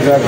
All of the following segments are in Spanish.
República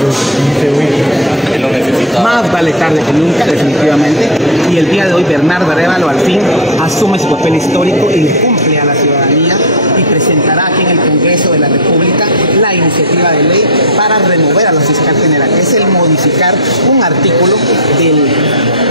que lo necesita. Más vale tarde que nunca, definitivamente. Y el día de hoy Bernardo Arevalo al fin asume su papel histórico y cumple a la ciudadanía y presentará aquí en el Congreso de la República la iniciativa de ley para remover a la fiscal general. Es el modificar un artículo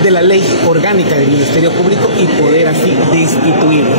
de la ley orgánica del Ministerio Público y poder así destituirlo.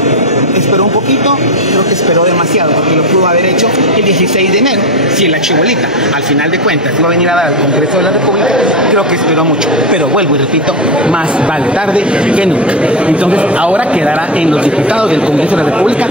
Esperó un poquito, creo que esperó demasiado, porque lo pudo haber hecho el 16 de enero, si la chibolita, al final de cuentas, iba a venir a dar al Congreso de la República, creo que esperó mucho. Pero vuelvo y repito, más vale tarde que nunca. Entonces, ahora quedará en los diputados del Congreso de la República.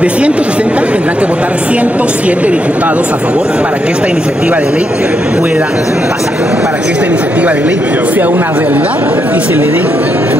De 160 tendrán que votar 107 diputados a favor para que esta iniciativa de ley pueda pasar, para que esta iniciativa de ley sea una realidad y se le dé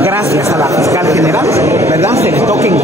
gracias a la fiscal general, ¿verdad? Se le toquen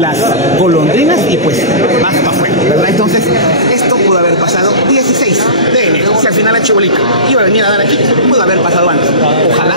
las golondrinas y pues más para afuera, ¿verdad? Entonces, esto pudo haber pasado 16 de enero. Si al final la chibolita iba a venir a dar aquí, pudo haber pasado antes. Ojalá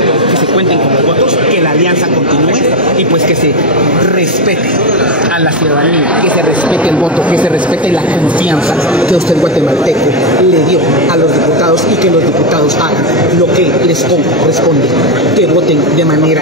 cuenten con los votos, que la alianza continúe y pues que se respete a la ciudadanía, que se respete el voto, que se respete la confianza que usted guatemalteco le dio a los diputados y que los diputados hagan lo que les corresponde, que voten de manera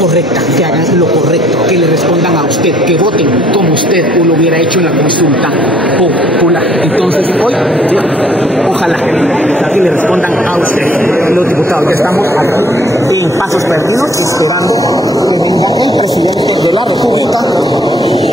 correcta, que hagan lo correcto, que le respondan a usted, que voten como usted lo hubiera hecho en la consulta popular. Entonces, hoy, ojalá que le respondan a usted, los diputados, que estamos aquí en pasos perdidos, esperando que venga el presidente de la República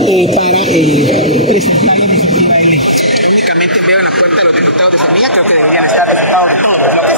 eh, para eh, presentar la iniciativa de ley. Únicamente veo en la puerta de los diputados de Semilla, creo que deberían estar diputados de todos los bloques,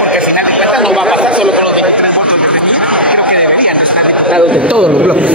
porque al final de cuentas no va a pasar solo con los 23 votos de Semilla, creo que deberían estar diputados de todos los bloques,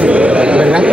¿verdad?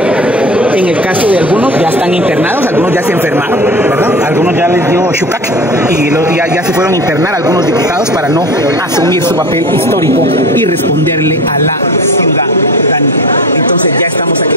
En el caso de algunos ya están internados, algunos ya se enfermaron, ¿verdad? Algunos ya les dio shukak y ya, se fueron a internar algunos diputados para no asumir su papel histórico y responderle a la ciudadanía. Entonces ya estamos aquí.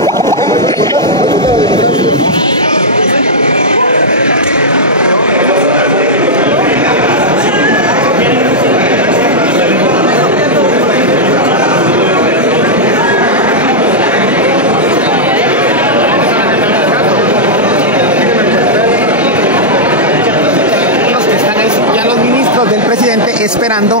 Esperando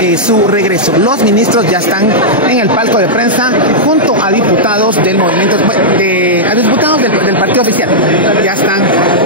eh, su regreso. Los ministros ya están en el palco de prensa junto a diputados del movimiento, a diputados del, del partido oficial. Ya están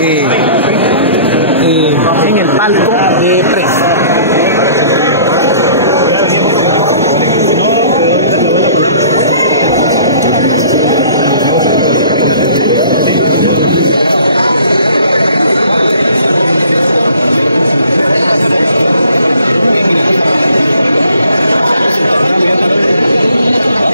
eh, eh, en el palco de prensa.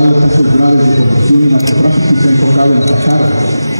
De Artes de Corrupción y Narcotráfico se ha enfocado en atacar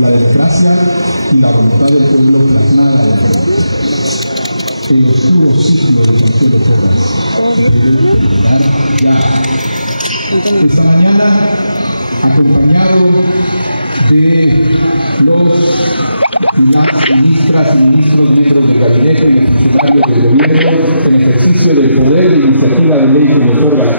la democracia y la voluntad del pueblo plasmada en el, el oscuro ciclo de Consuelo Torres. Debe terminar ya. Esta mañana, acompañado de los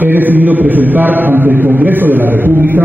he decidido presentar ante el Congreso de la República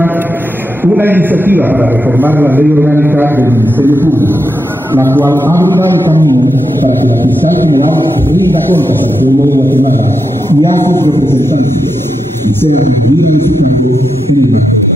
una iniciativa para reformar la ley orgánica del Ministerio Público, la cual abre el camino para que la fiscal general rinda cuentas al pueblo de Guatemala y a sus representantes y sea cumplida en su campo.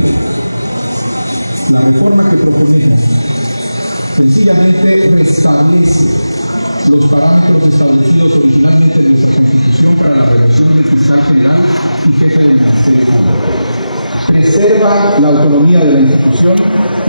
La reforma que proponemos. Sencillamente restablece los parámetros establecidos originalmente en nuestra Constitución para la reducción del fiscal general Preserva la autonomía de la institución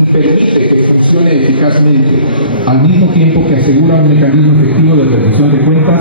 y permite que funcione eficazmente, al mismo tiempo que asegura un mecanismo efectivo de rendición de cuentas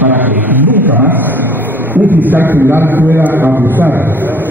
para que nunca más un fiscal general pueda abusar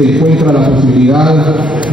se encuentra la posibilidad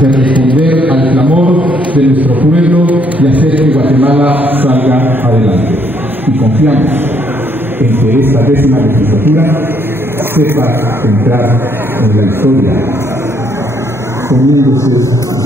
de responder al clamor de nuestro pueblo y hacer que Guatemala salga adelante. Y confiamos en que esta décima legislatura sepa entrar en la historia poniéndose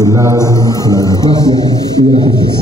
del lado de la democracia y de la justicia.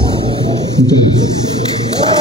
Muchas gracias.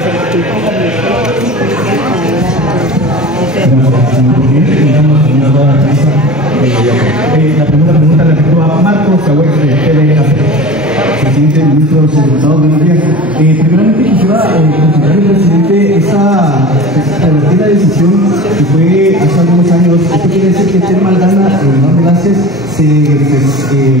Que Cher Maldana y Hernán Velázquez se, se eh,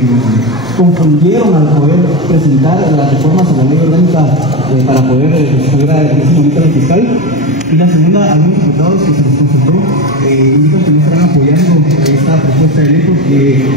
confundieron al poder presentar las reformas a la ley orgánica eh, para poder acceder a ese momento al fiscal. Y la segunda, algunos diputados que se les consultó eh, indican que no estarán apoyando esta propuesta de ley porque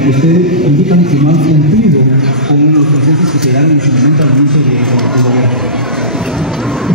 ustedes indican que no han cumplido con los procesos que se dieron en su momento al inicio de gobierno.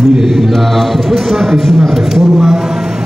Mire, la propuesta es una reforma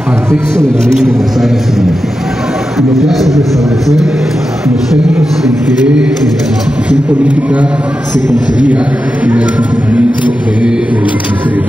al texto de la ley como está en ese momento. Lo que hace es restablecer los términos en que la constitución política se concebía en el funcionamiento del Ministerio.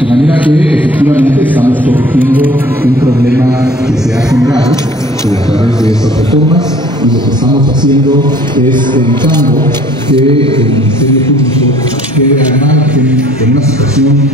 De manera que efectivamente estamos corrigiendo un problema que se ha generado a través de estas reformas y lo que estamos haciendo es evitando que el Ministerio Público quede al margen en una situación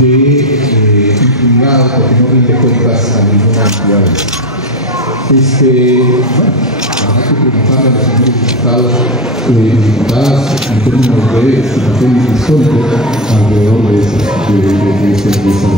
de eh, impunidad porque no rinde cuentas a ninguna entidad. Este, bueno, habrá que preguntarle a los señores diputados y eh, diputadas en términos de su papel histórico alrededor de, esa, de, votación.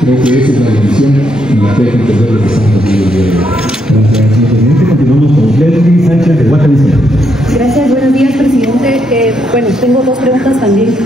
Creo que esa es la división en la que hay que entender lo que estamos haciendo el día de hoy. Gracias, señor presidente. Continuamos con Leslie Sánchez de Guatemala. Gracias, buenos días, presidente. Eh, bueno, tengo dos preguntas también.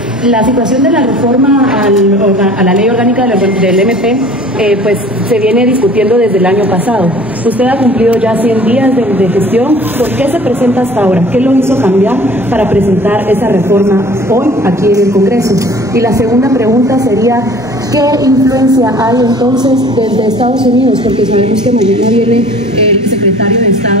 La situación de la reforma al, a la ley orgánica del, MP, eh, pues se viene discutiendo desde el año pasado. Usted ha cumplido ya 100 días de, gestión. ¿Por qué se presenta hasta ahora? ¿Qué lo hizo cambiar para presentar esa reforma hoy aquí en el Congreso? Y la segunda pregunta sería, ¿qué influencia hay entonces desde Estados Unidos? Porque sabemos que mañana viene el secretario de Estado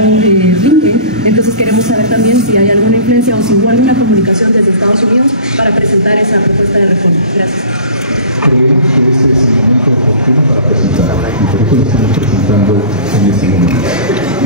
eh. Entonces queremos saber también si hay alguna influencia o si hubo alguna comunicación desde Estados Unidos para presentar esa propuesta de reforma. Gracias.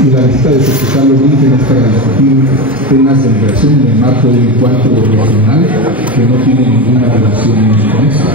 Y la lista de secretarios los límites es para discutir temas de migración en el marco del encuentro regional que no tiene ninguna relación con esto.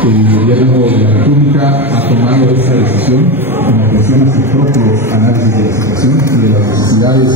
El gobierno de la República ha tomado esta decisión en relación a su propio análisis de la situación y de las necesidades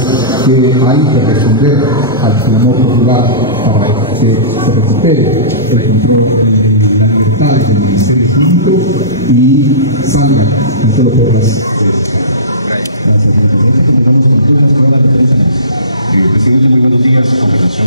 que hay de responder al clamor popular para que se recupere el control de la libertad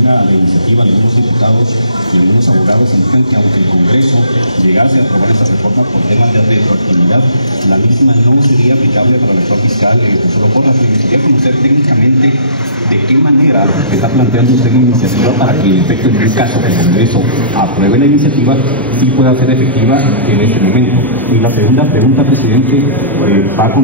La iniciativa de algunos diputados y algunos abogados indican que aunque el Congreso llegase a aprobar esta reforma por temas de retroactividad, la misma no sería aplicable para el actual fiscal eh, solo por la Quería conocer técnicamente de qué manera está planteando usted la iniciativa para que en efecto, en el caso que el Congreso apruebe la iniciativa y pueda ser efectiva en este momento. Y la segunda pregunta, presidente, eh, va con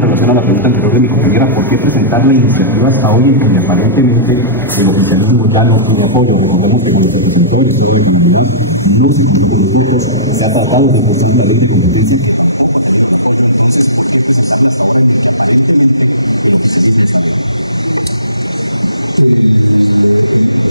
relación a la pregunta anterior de mi compañera, ¿por qué presentar la iniciativa hasta hoy en que aparentemente el oficialismo ya no tiene apoyo? Recordemos que los representantes de la no se se ha tratado de la ley de que aparentemente el oficialismo está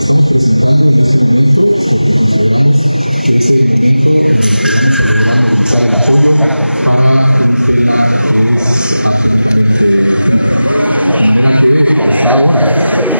estamos presentando en este momento porque consideramos que es el momento en el que vamos a lograr el apoyo para un tema que es absolutamente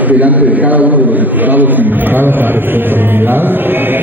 delante de cada uno de los diputados involucrados la responsabilidad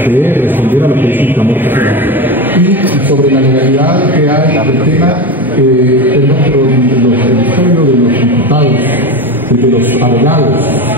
de responder a lo que popular. Y sobre la legalidad que hay del tema, eh, el, los, de los diputados de los abogados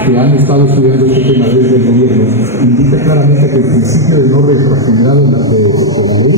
que han estado estudiando este tema desde el gobierno. Indica claramente que el principio de no retroactividad de la, de, de la ley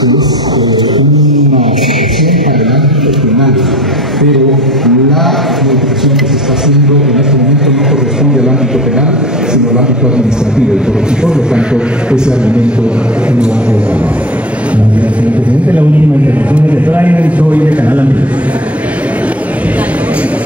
es eh, una acción para el ámbito penal, pero la modificación que se está haciendo en este momento no corresponde al ámbito penal, sino al ámbito administrativo, y por, y por lo tanto ese argumento no va a Gracias, señor presidente. La última intervención es de Brian Soy de Canal.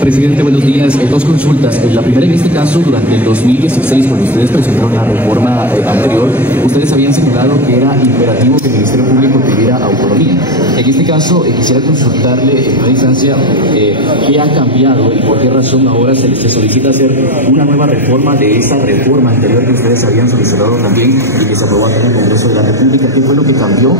Presidente, buenos días. Eh, dos consultas. Eh, la primera, en este caso, durante el 2016, cuando ustedes presentaron la reforma eh, anterior, ustedes habían señalado que era imperativo que el Ministerio Público tuviera autonomía. En este caso, quisiera consultarle en una instancia qué ha cambiado y por qué razón ahora se, se, solicita hacer una nueva reforma de esa reforma anterior que ustedes habían solicitado también y que se aprobó en el Congreso de la República. ¿Qué fue lo que cambió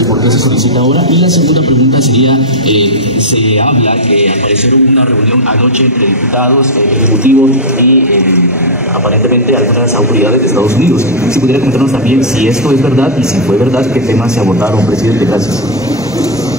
y por qué se solicita ahora? Y la segunda pregunta sería, se habla que aparecieron una reunión anoche entre diputados, el Ejecutivo y aparentemente algunas autoridades de Estados Unidos. Si pudiera contarnos también si esto es verdad y si fue verdad, qué temas se abordaron, presidente. Gracias.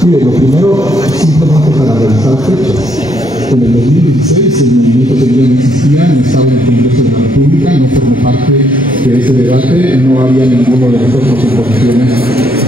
Mire, lo primero, simplemente para revisar fechas. En el 2016 el movimiento todavía no existía, no estaba en el Congreso de la República, no formó parte de ese debate, no había ninguno de nosotros en posiciones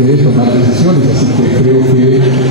de tomar decisiones, así que creo que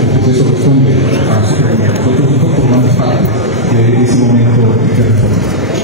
momento de reforma.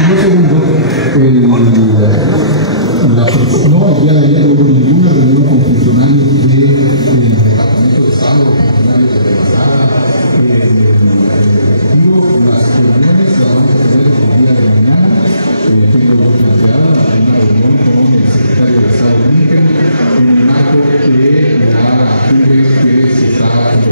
Y lo segundo, el,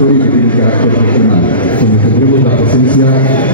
migratorio que tiene carácter regional, donde tendremos la presencia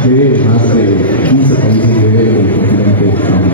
de más de 15 países del continente africano.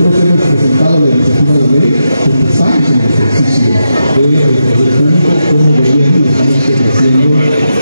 Nosotros hemos presentado la iniciativa de ley que empezamos en el ejercicio del poder público como gobierno y estamos ejerciendo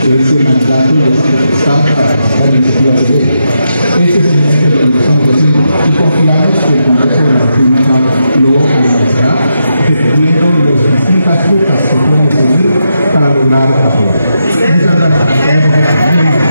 ese mandato y esa potestad para presentar la iniciativa de ley. Este es el momento en el que lo estamos haciendo y confiamos que el Congreso de la República lo analizará dependiendo de las distintas rutas que podemos seguir para lograr aprobar. Muchas gracias.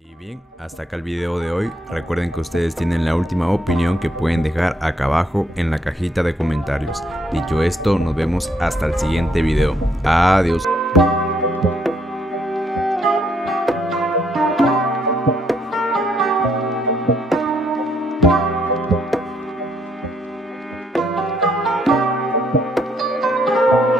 Y bien, hasta acá el video de hoy. Recuerden que ustedes tienen la última opinión que pueden dejar acá abajo en la cajita de comentarios. Dicho esto, nos vemos hasta el siguiente video. Adiós.